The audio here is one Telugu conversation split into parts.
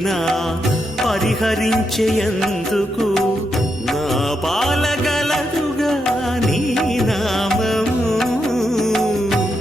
కలిగినా పరిహరించేందుకు నా పాలగలదుగా నీ నామము.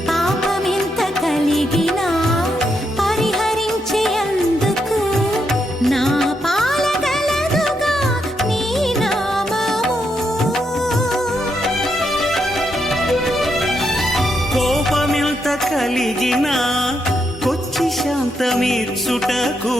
పాపమెంత కలిగినా పరిహరించేందుకు నా పాలగలదుగా నీ నామము. కోపమెంత కలిగినా కొచ్చి శాంతమీర్చుటకు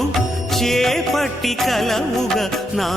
చేపట్టి కలవుగా నా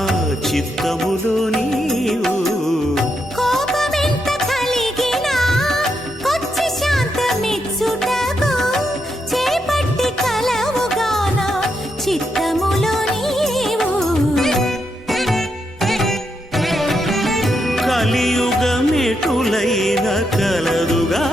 చిత్తములో నీవు. కలియుగమెటులైన కలదుగా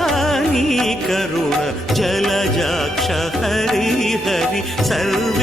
నీ కరుణ జలజాక్ష హరి హరి సర్వేశ్వరా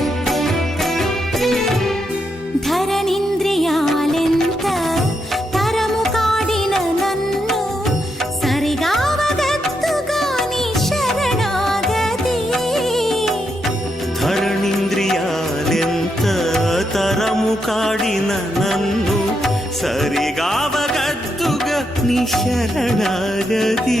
సరిగావగద్దుగా నీ శరణాగతి.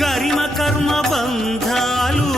కర్మ కర్మ బంధాలు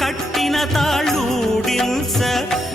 కట్టిన తాళూడించ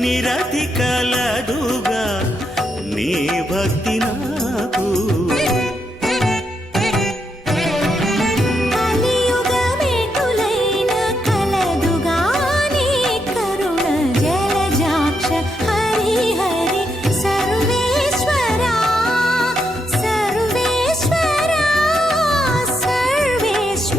నిరతి కలదుగా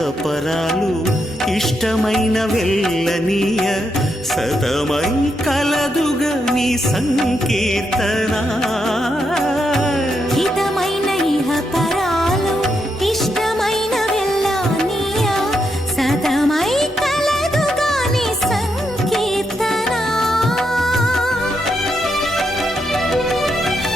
పరాలు ఇష్టమైన వెళ్ళనీయ సతమై కలదుగా నీ సంకీర్తన. హితమైన పరాలు ఇష్టమైన వెళ్ళానీయ సతమై కలదుగాని సంకీర్తన.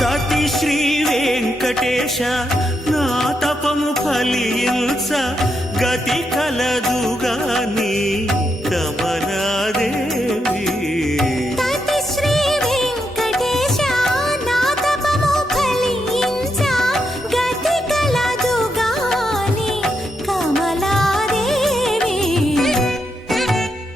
తటి శ్రీ వెంకటేశ